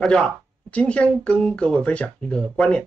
大家好，今天跟各位分享一个观念，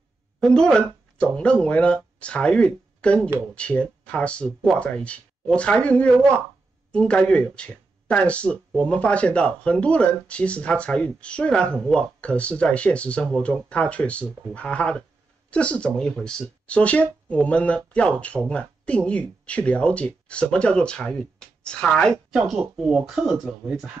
很多人总认为呢，财运跟有钱它是挂在一起，我财运越旺，应该越有钱。但是我们发现到，很多人其实他财运虽然很旺，可是在现实生活中他却是苦哈哈的，这是怎么一回事？首先，我们呢要从啊定义去了解什么叫做财运，财叫做我克者为财，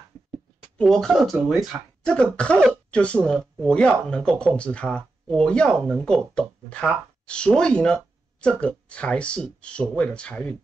我克者为财。这个克就是呢，我要能够控制它，我要能够懂得它，所以呢，这个才是所谓的财运。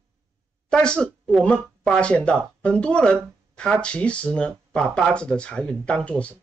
但是我们发现到很多人，他其实呢，把八字的财运当做什么？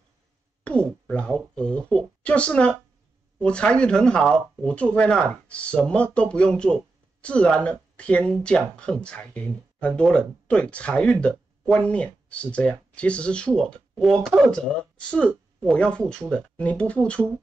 不劳而获，就是呢，我财运很好，我坐在那里什么都不用做，自然呢，天降横财给你。很多人对财运的观念是这样，其实是错的。我克者是我要付出的，你不付出，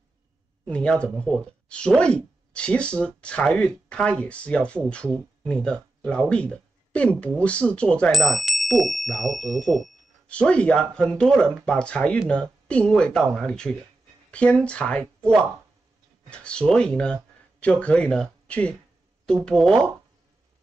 你要怎么获得？所以其实财运它也是要付出你的劳力的，并不是坐在那里不劳而获。所以啊，很多人把财运呢定位到哪里去了？偏财旺，所以呢就可以呢去赌博，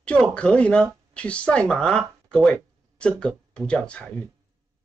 就可以呢去赛马。各位，这个不叫财运。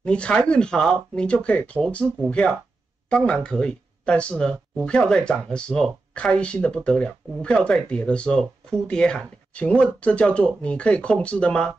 你财运好，你就可以投资股票，当然可以。但是呢，股票在涨的时候开心的不得了，股票在跌的时候哭爹喊娘。请问这叫做你可以控制的吗？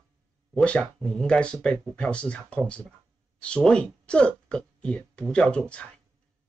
我想你应该是被股票市场控制吧。所以这个也不叫做财。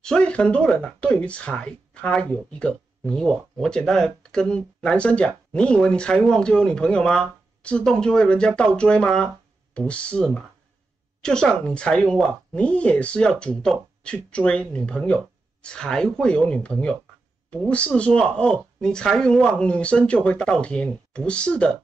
所以很多人呢，对于财他有一个迷惘。我简单的跟男生讲，你以为你财运旺就有女朋友吗？自动就会人家倒追吗？不是嘛？就算你财运旺，你也是要主动去追女朋友才会有女朋友，不是说哦你财运旺，女生就会倒贴你，不是的。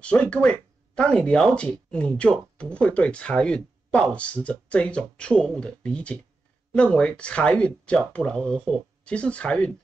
所以各位，当你了解，你就不会对财运抱持着这一种错误的理解，认为财运叫不劳而获。其实财运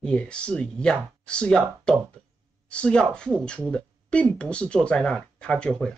也是一样，是要懂的，是要付出的，并不是坐在那里他就会来。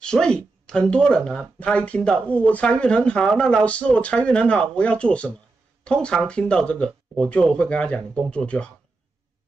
所以。很多人呢，他一听到我财运很好，那老师我财运很好，我要做什么？通常听到这个，我就会跟他讲，你工作就好。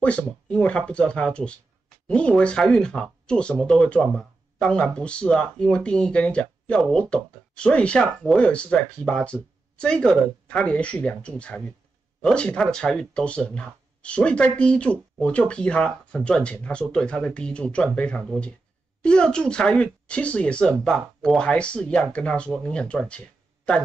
为什么？因为他不知道他要做什么。你以为财运好，做什么都会赚吗？当然不是啊，因为定义跟你讲，要我懂的。所以像我有一次在批八字，这个人他连续两柱财运，而且他的财运都是很好，所以在第一柱我就批他很赚钱。他说对，他在第一柱赚非常多钱。第二柱财运其实也是很棒，我还是一样跟他说你很赚钱，但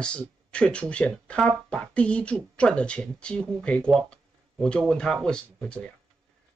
是却出现了他把第一柱赚的钱几乎赔光，我就问他为什么会这样，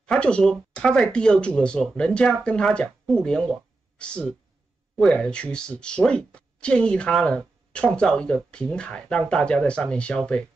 他就说他在第二柱的时候，人家跟他讲互联网是未来的趋势，所以建议他呢创造一个平台让大家在上面消费，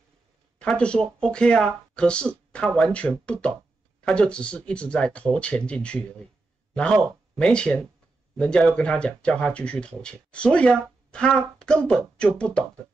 他就说 OK 啊，可是他完全不懂，他就只是一直在投钱进去而已，然后没钱。人家又跟他讲，叫他继续投钱，所以啊，他根本就不懂得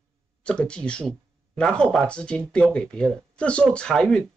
这个技术，然后把资金丢给别人，这时候财运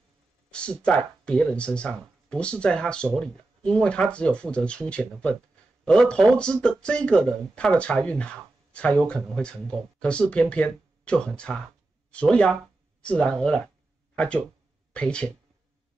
是在别人身上了，不是在他手里的，因为他只有负责出钱的份，而投资的这个人，他的财运好，才有可能会成功，可是偏偏就很差，所以啊，自然而然他就赔钱。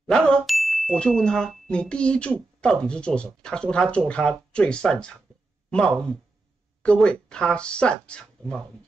然而，我就问他，你第一注。到底是做什么？他说他做他最擅长的贸易，各位他擅长的贸易，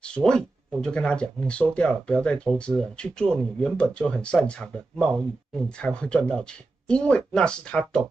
所以我就跟他讲，你收掉了，不要再投资了，去做你原本就很擅长的贸易，你才会赚到钱，因为那是他懂，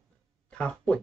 他会。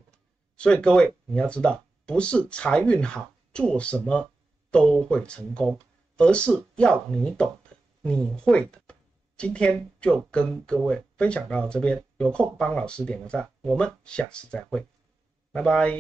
所以各位你要知道，不是财运好做什么都会成功，而是要你懂的，你会的。今天就跟各位分享到这边，有空帮老师点个赞，我们下次再会，拜拜。